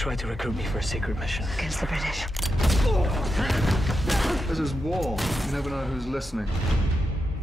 tried to recruit me for a secret mission. Against the British. This is war. You never know who's listening.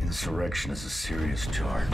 Insurrection is a serious charge.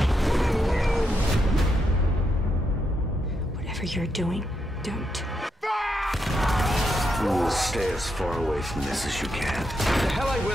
Whatever you're doing, don't. You will stay as far away from this as you can. The hell I will.